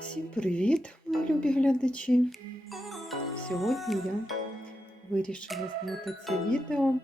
Всім привіт, мої любі глядачі! Сьогодні я вирішила зняти це відео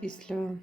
після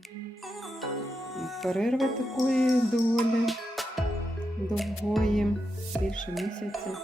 перерви такої доволі довгої, більше місяця.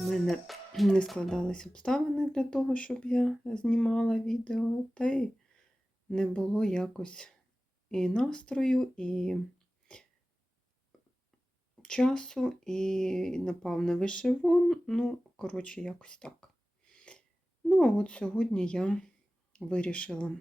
У мене не складались обставини для того, щоб я знімала відео, та й не було якось і настрою, і часу і напав на вишивон. Ну, коротше, якось так. Ну, а от сьогодні я вирішила,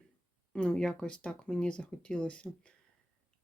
ну, якось так мені захотілося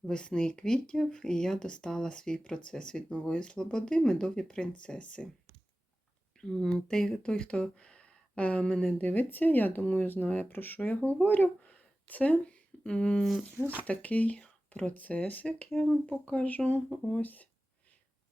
весни і квітів, і я достала свій процес від нової слободи медові принцеси. Той, хто е, мене дивиться, я думаю, знає, про що я говорю. Це ось такий процесик, я вам покажу. Ось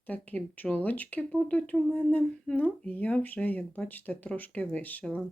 такі бджолочки будуть у мене. Ну, і я вже, як бачите, трошки вишила.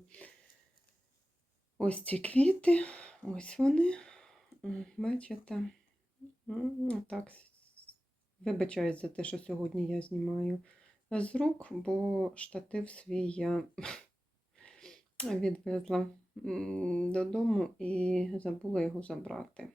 Ось ці квіти, ось вони. Бачите? Ну, Так, вибачаюсь за те, що сьогодні я знімаю з рук, бо штатив свій я відвезла додому і забула його забрати.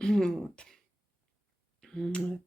От.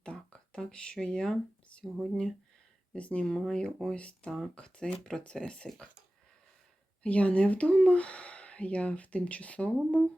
Так, так що я сьогодні знімаю ось так цей процесик. Я не вдома, я в тимчасовому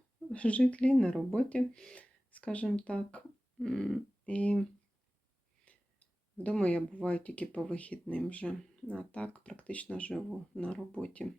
житлі на роботі, скажімо так. І вдома я буваю тільки по вихідним вже, а так практично живу на роботі.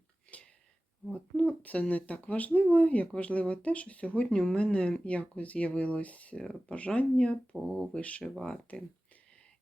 От, ну, Це не так важливо, як важливо те, що сьогодні у мене якось з'явилось е, бажання повишивати.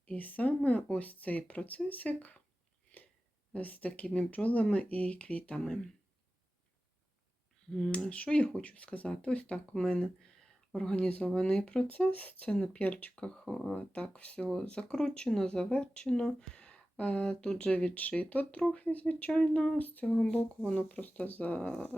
І саме ось цей процесик з такими бджолами і квітами. Що я хочу сказати? Ось так у мене організований процес. Це на п'яльчиках так все закручено, заверчено. Е, Тут же відшито трохи, звичайно, з цього боку воно просто за,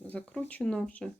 закручено вже.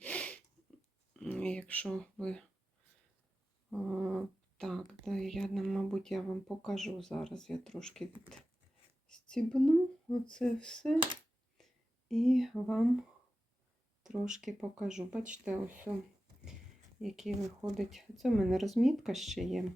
Якщо ви так, я, мабуть, я вам покажу зараз. Я трошки відстібну оце все і вам трошки покажу. Бачите, ось який виходить. Це в мене розмітка ще є.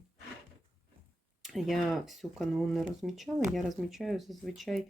Я всю канву не розмічала, я розмічаю зазвичай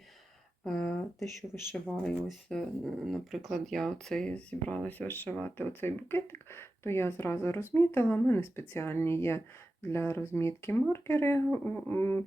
е, те, що вишиваю. Ось, е, наприклад, я оцей зібралася вишивати оцей букетик, то я зразу розмітила. У мене спеціальні є для розмітки маркери,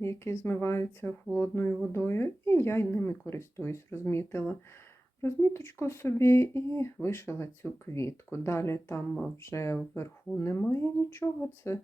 які змиваються холодною водою, і я ними користуюсь, розмітила розміточку собі і вишила цю квітку. Далі там вже вверху немає нічого. Це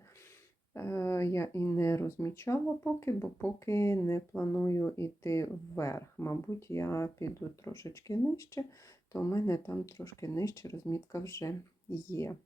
Я і не розмічала поки, бо поки не планую йти вверх. Мабуть, я піду трошечки нижче, то в мене там трошки нижче розмітка вже є.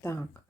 Так,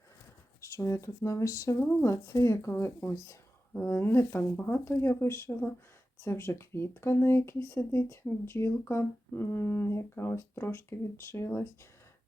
що я тут навишивала? Це як ви ось е, не так багато я вишила. Це вже квітка, на якій сидить бджілка, яка ось трошки відшилась.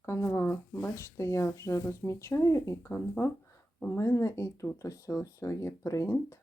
Канва, бачите, я вже розмічаю, і канва у мене і тут ось ось є принт.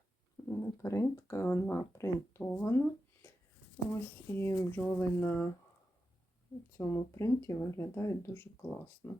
Принт, канва принтована. Ось і бджоли на цьому принті виглядають дуже класно.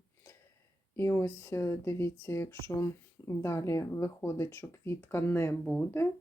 І ось е, дивіться, якщо далі виходить, що квітка не буде.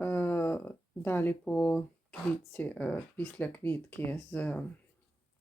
е, Далі по квітці, е, після квітки з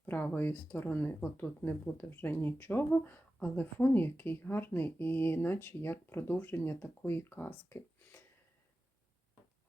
правої сторони, отут не буде вже нічого, але фон який гарний, і наче як продовження такої казки.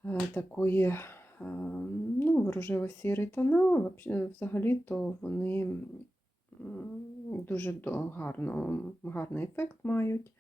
Е, Такої, е, ну, рожево-сірий тона, вообще- взагалі-то вони дуже гарно, гарний ефект мають,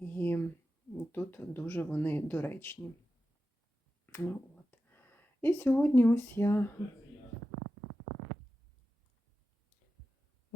і тут дуже вони доречні. Ну, От. І сьогодні ось я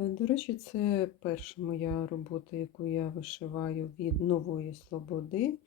До речі, це перша моя робота, яку я вишиваю від нової слободи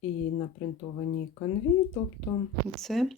і на принтованій канві. Тобто це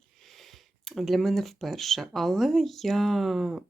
для мене вперше. Але я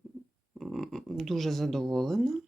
дуже задоволена,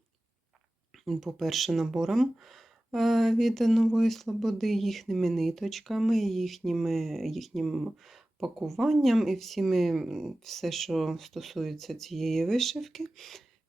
по-перше, набором е, від Нової Слободи їхніми ниточками, їхніми, їхнім пакуванням і всіми, все, що стосується цієї вишивки.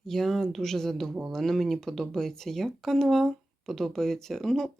Я дуже задоволена. Мені подобається як канва, подобається, ну,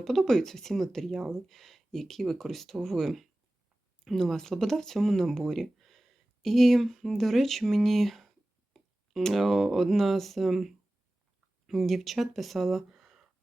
подобаються всі матеріали, які використовує Нова Слобода в цьому наборі. І, до речі, мені одна з ем, дівчат писала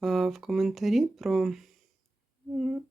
в коментарі про е,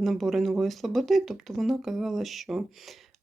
набори Нової Слободи. Тобто вона казала, що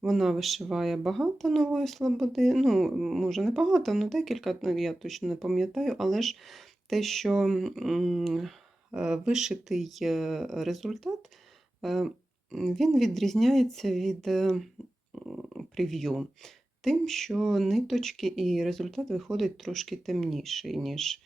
вона вишиває багато Нової Слободи. Ну, може, не багато, але декілька, ну, я точно не пам'ятаю, але ж те, що е, вишитий е, результат, е, він відрізняється від прев'ю. Тим, що ниточки і результат виходить трошки темніший, ніж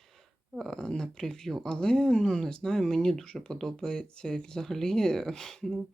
на прев'ю. Але, ну, не знаю, мені дуже подобається. Взагалі, ну,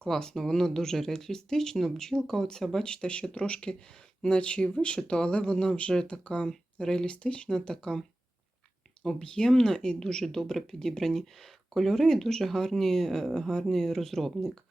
класно, воно дуже реалістично. Бджілка, оця, бачите, що трошки наче і вишито, але вона вже така реалістична, така об'ємна і дуже добре підібрані кольори, і дуже гарні, е, гарний розробник.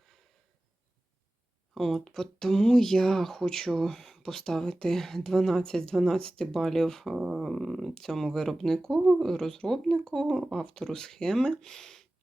От, тому я хочу поставити 12 з 12 балів ем, цьому виробнику, розробнику, автору схеми.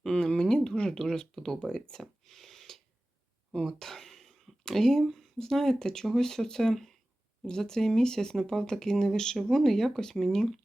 Мені дуже-дуже сподобається. От. І знаєте, чогось оце за цей місяць напав такий невишивун, і якось мені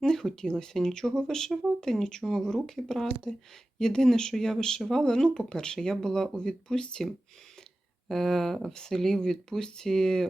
не хотілося нічого вишивати, нічого в руки брати. Єдине, що я вишивала, ну, по-перше, я була у відпустці. е, В селі в відпустці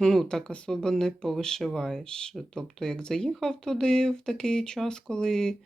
ну, так особо не повишиваєш. Тобто, як заїхав туди в такий час, коли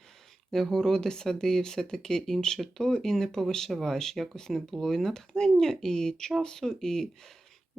городи, сади і все таке інше, то і не повишиваєш. Якось не було і натхнення, і часу, і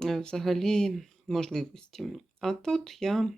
е, взагалі можливості. А тут я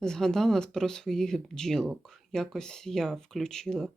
згадала про своїх бджілок. Якось я включила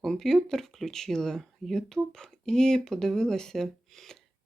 комп'ютер, включила YouTube і подивилася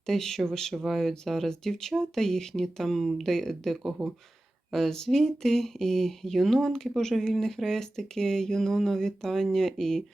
те, що вишивають зараз дівчата, їхні там декого е, звіти, і юнонки божевільні хрестики, юноно вітання, і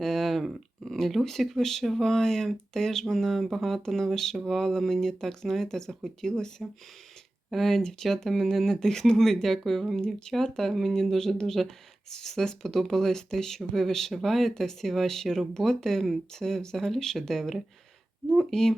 е, Люсік вишиває, теж вона багато навишивала. Мені так, знаєте, захотілося. Е, Дівчата мене надихнули. Дякую вам, дівчата. Мені дуже-дуже все сподобалось те, що ви вишиваєте, всі ваші роботи. Це взагалі шедеври. Ну і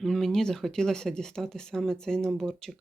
мені захотілося дістати саме цей наборчик.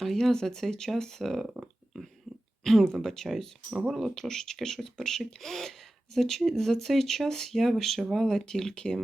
А я за цей час, е, вибачаюсь, горло трошечки щось першить. За, за цей час я вишивала тільки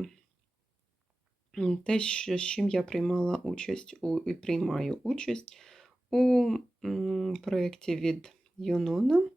те, що, з чим я приймала участь у, і приймаю участь у проєкті від Юнона.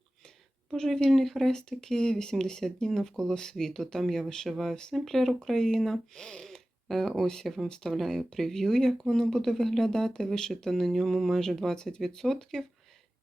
Божевільні хрестики, 80 днів навколо світу. Там я вишиваю в Семплер Україна. Е, Ось я вам вставляю прев'ю, як воно буде виглядати. Вишито на ньому майже 20%.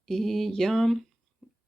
І я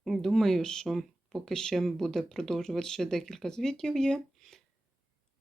думаю, що поки ще буде продовжувати ще декілька звітів є.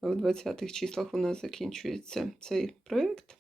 В 20-х числах у нас закінчується цей проєкт.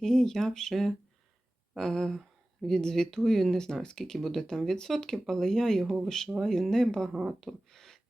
І я вже е, відзвітую, не знаю, скільки буде там відсотків, але я його вишиваю небагато.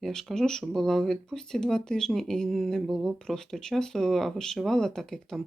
Я ж кажу, що була у відпустці два тижні і не було просто часу, а вишивала, так як там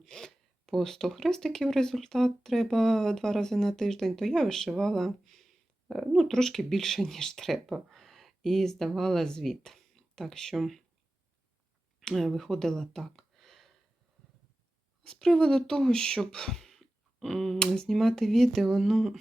по 100 хрестиків результат треба два рази на тиждень, то я вишивала е, ну, трошки більше, ніж треба. І здавала звіт. Так що е, виходила так. З приводу того, щоб знімати відео, ну,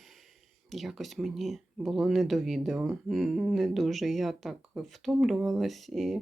якось мені було не до відео. Не дуже я так втомлювалась і,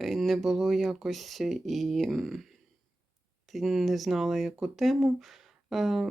не було якось і ти не знала, яку тему е,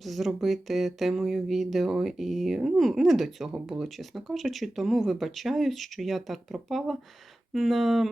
зробити темою відео. І ну, не до цього було, чесно кажучи, тому вибачаюсь, що я так пропала на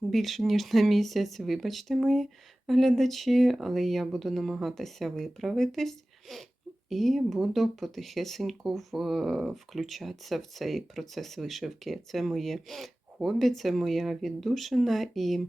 більше, ніж на місяць. Вибачте мої глядачі, але я буду намагатися виправитись і буду потихесеньку в- включатися в цей процес вишивки. Це моє хобі, це моя віддушина і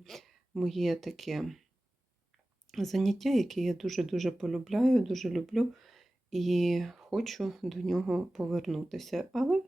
моє таке заняття, яке я дуже-дуже полюбляю, дуже люблю. і хочу до нього повернутися. Але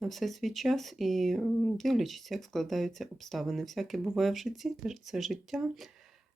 на все свій час і дивлячись, як складаються обставини. Всяке буває в житті, це життя,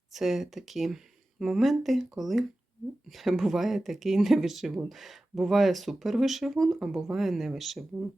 це такі моменти, коли буває такий невишивун. Буває супервишивун, а буває невишивун.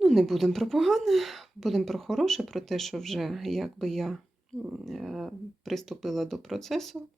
Ну, не будемо про погане, будемо про хороше, про те, що вже якби я е, приступила до процесу,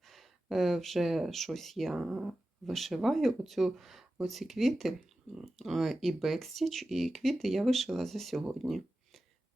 е, вже щось я вишиваю. Оцю, оці квіти е, і бекстіч, і квіти я вишила за сьогодні.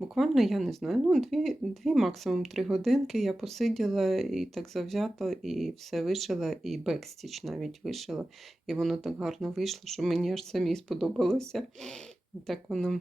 Буквально, я не знаю, ну, дві, дві максимум три годинки я посиділа і так завзято, і все вишила, і бекстіч навіть вишила. І воно так гарно вийшло, що мені аж самій сподобалося. Так воно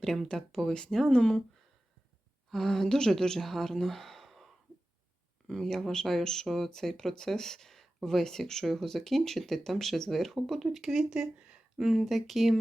прям так по-весняному. Дуже-дуже гарно. Я вважаю, що цей процес весь, якщо його закінчити, там ще зверху будуть квіти, такі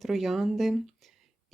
троянди.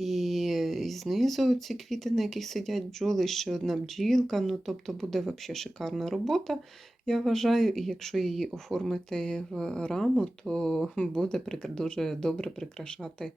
І, і знизу ці квіти, на яких сидять бджоли, ще одна бджілка. Ну, тобто буде взагалі шикарна робота, я вважаю. І якщо її оформити в раму, то буде дуже добре прикрашати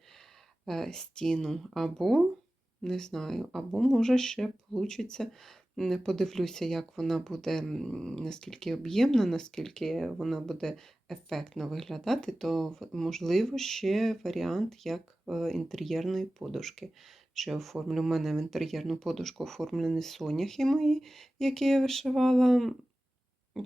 е, стіну. Або, не знаю, або може ще вийде. Не подивлюся, як вона буде, наскільки об'ємна, наскільки вона буде ефектно виглядати, то можливо ще варіант як е, інтер'єрної подушки. Ще оформлю. У мене в інтер'єрну подушку оформлені соняхи мої, які я вишивала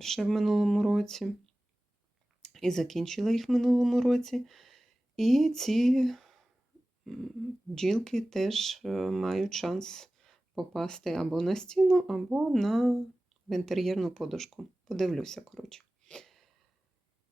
ще в минулому році. І закінчила їх в минулому році. І ці бджілки теж е, мають шанс попасти або на стіну, або на в інтер'єрну подушку. Подивлюся, коротше.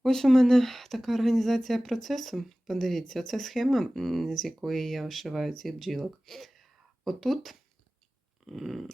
Ось у мене така організація процесу. Подивіться, оце схема, з якої я вишиваю цих бджілок. Отут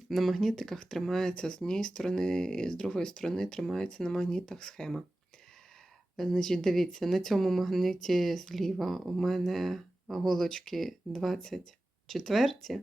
на магнітиках тримається з однієї сторони, і з другої сторони тримається на магнітах схема. Значить, дивіться, на цьому магніті зліва у мене голочки 24,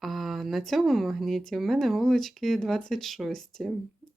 а на цьому магніті у мене голочки 26.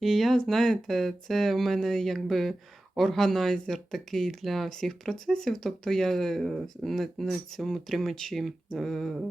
І я, знаєте, це у мене якби органайзер такий для всіх процесів. Тобто я е, на, на цьому тримачі, е,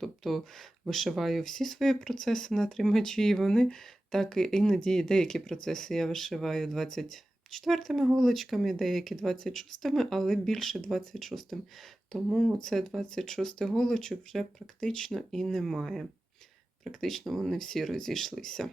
тобто вишиваю всі свої процеси на тримачі, і вони так іноді деякі процеси я вишиваю 24 голочками, деякі 26, але більше 26. Тому це 26 голочок вже практично і немає. Практично вони всі розійшлися.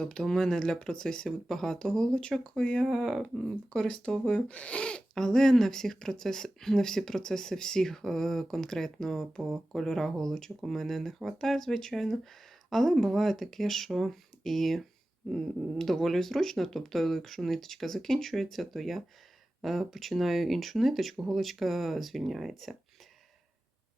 Тобто, у мене для процесів багато голочок я використовую, але на, всіх процес, на всі процеси всіх е, конкретно по кольорах голочок у мене не вистачає, звичайно. Але буває таке, що і доволі зручно. Тобто, якщо ниточка закінчується, то я е, починаю іншу ниточку, голочка звільняється.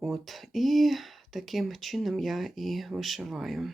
От. І таким чином я і вишиваю.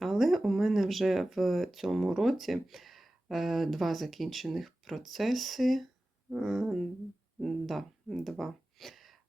Але у мене вже в цьому році е, два закінчених процеси. Е, да, два.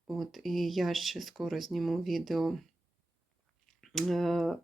От, і я ще скоро зніму відео е,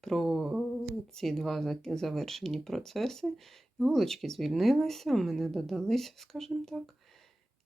про ці два завершені процеси. Голочки звільнилися, у мене додалися, скажімо так.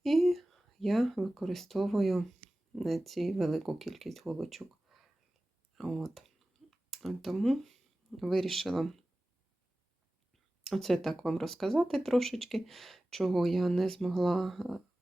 І я використовую е, ці велику кількість голочок. От. Тому вирішила оце так вам розказати трошечки, чого я не змогла,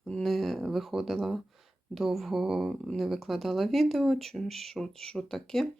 не виходила довго, не викладала відео, що, що таке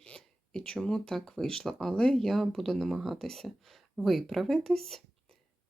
і чому так вийшло. Але я буду намагатися виправитись,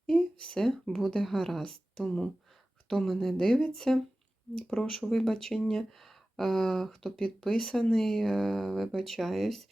і все буде гаразд. Тому, хто мене дивиться, прошу вибачення. Е, Хто підписаний, е, вибачаюсь.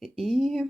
І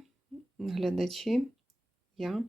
глядачі, я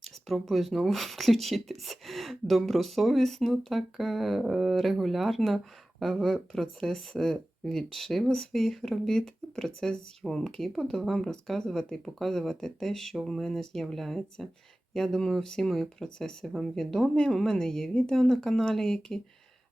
спробую знову включитись добросовісно, так е, регулярно е, в процес е, відшиву своїх робіт і процес зйомки. І буду вам розказувати і показувати те, що в мене з'являється. Я думаю, всі мої процеси вам відомі. У мене є відео на каналі, які, е,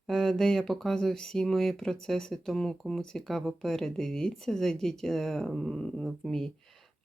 де я показую всі мої процеси, тому кому цікаво, передивіться, зайдіть е, в мій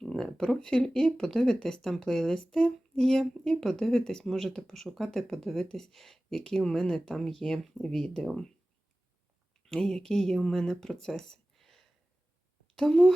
е, профіль і подивитесь, там плейлисти є, і подивитесь, можете пошукати, подивитись, які у мене там є відео, і які є у мене процеси. Тому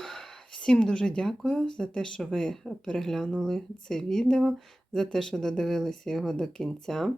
всім дуже дякую за те, що ви переглянули це відео, за те, що додивилися його до кінця.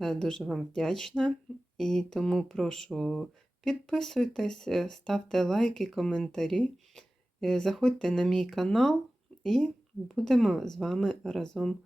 Е, Дуже вам вдячна. І тому прошу підписуйтесь, е, ставте лайки, коментарі, е, заходьте на мій канал і будемо з вами разом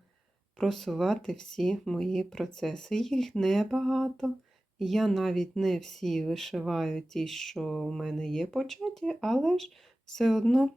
просувати всі мої процеси. Їх небагато. Я навіть не всі вишиваю ті, що у мене є початі, але ж все одно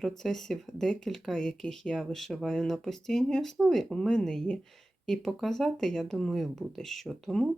процесів декілька, яких я вишиваю на постійній основі, у мене є. І показати, я думаю, буде що. Тому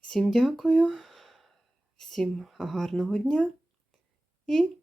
всім дякую, всім гарного дня і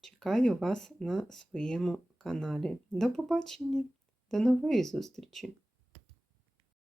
чекаю вас на своєму каналі. До побачення, до нової зустрічі!